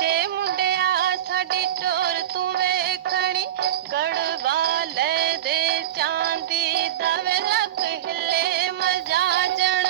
ਜੇ ਮੁੰਡਿਆ ਸਾਡੀ ਟੋਰ ਤੂੰ ਵੇਖਣੀ, ਗੜਵਾ ਲੈ ਦੇ ਚਾਂਦੀ ਦਾ ਵੇ ਲੱਕ ਹਿੱਲੇ ਮਜਾਜਣ,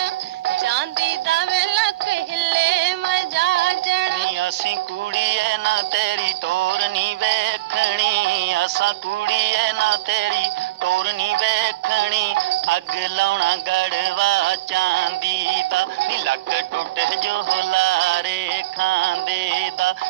ਚਾਂਦੀ ਦਾ ਵੇ ਲੱਕ ਹਿੱਲੇ ਮਜਾਜਣ। ਨੀ ਅਸੀਂ ਕੁੜੀਏ, ਨਾ ਤੇਰੀ ਟੋਰ ਨੀ ਵੇਖਣੀ, ਅਸਾਂ ਕੁੜੀਏ, ਨਾ ਤੇਰੀ ਟੋਰ ਨੀ ਵੇਖਣੀ। ਅੱਗ ਲਾਉਣਾ ਗੜਵਾ ਚਾਂਦੀ ਦਾ, ਨੀ ਲੱਕ ਟੁੱਟ ਜੋ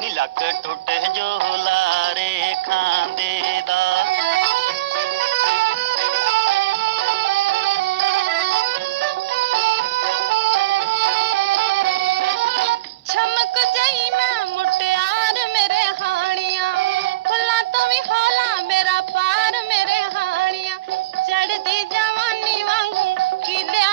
ਨੀ ਲੱਕ ਟੁੱਟ ਜੋ ਲਾਰੇ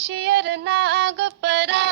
खुशियर नाग परा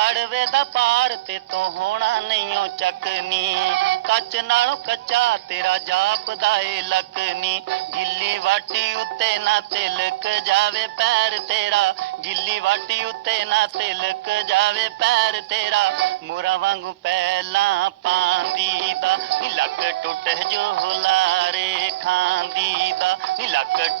ਨੀ ਦਾ ਪਾਰ ਤੇ ਤੋਂ ਹੋਣਾ ਨਹੀਂਓ ਚੱਕਨੀ। ਕੱਚ ਨਾਲੋਂ ਕੱਚਾ ਤੇਰਾ ਜਾਪਦਾ ਏ ਲੱਕਨੀ। ਗਿੱਲੀ ਵਾਟੀ ਉੱਤੇ ਨਾ ਤਿਲਕ ਜਾਵੇ ਪੈਰ ਤੇਰਾ। ਗਿੱਲੀ ਵਾਟੀ ਉੱਤੇ ਨਾ ਤਿਲਕ ਜਾਵੇ ਪੈਰ ਤੇਰਾ। ਮੋਰਾ ਵਾਂਗੂ ਪਹਿਲਾਂ ਪਾਂਦੀ ਦਾ ਨੀ ਲੱਕ ਟੁੱਟ ਜੋ ਹੁਲਾਰੇ ਖਾਂਦੀ ਦਾ ਨੀ ਲੱਕ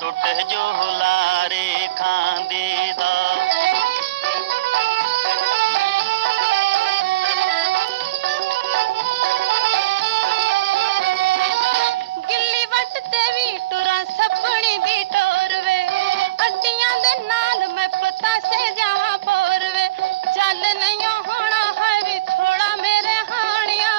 ਟੁੱਟ ਜੋ ਹੁਲਾਰੇ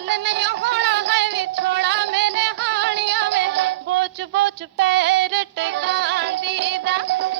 ਚੱਲ ਨਹੀਂ ਹੋਣਾ ਹੈ ਵੀ ਥੋੜਾ ਮੇਰੇ ਹਾਣੀਆਂ ਵੇ। ਬੋਚ ਬੋਚ ਪੈਰ ਟਿਕਾਂਦੀ ਦਾ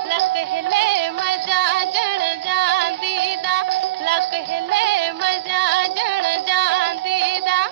ਲੱਕ ਹਿਲੇ ਮਜਾ ਜਣ ਜਾਂਦੀ ਦਾ ਲੱਕ ਹਿਲੇ ਮਜਾ ਜਣ ਜਾਂਦੀ ਦਾ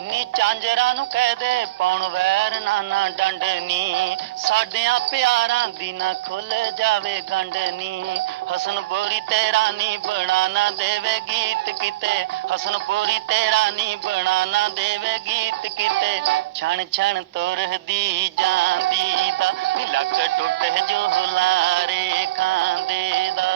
ਨੀ ਚਾਂਜਰਾਂ ਨੂੰ ਕਹਿ ਦੇ ਪਾਉਣ ਵੈਰ ਨਾਨਾ ਡੰਡਨੀ ਸਾਡਿਆਂ ਪਿਆਰਾਂ ਦੀ ਨਾ ਖੁੱਲ ਜਾਵੇ ਗੰਡਨੀ ਹਸਨ ਬੋਰੀ ਤੇਰਾ ਨੀ ਬਣਾ ਨਾ ਦੇਵੇ ਗੀਤ ਕਿਤੇ। ਹਸਨ ਬੋਰੀ ਤੇਰਾ ਨੀ ਬਣਾ ਨਾ ਦੇਵੇ ਗੀਤ ਕਿਤੇ। ਛਣ ਛਣ ਤੁਰਦੀ ਜਾਂਦੀ ਦਾ ਲੱਕ ਟੁੱਟ ਜੋ ਹੁਲਾਰੇ ਖਾਂਦੇ ਦਾ।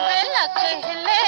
ਲੱਕ ਹਿੱਲੇ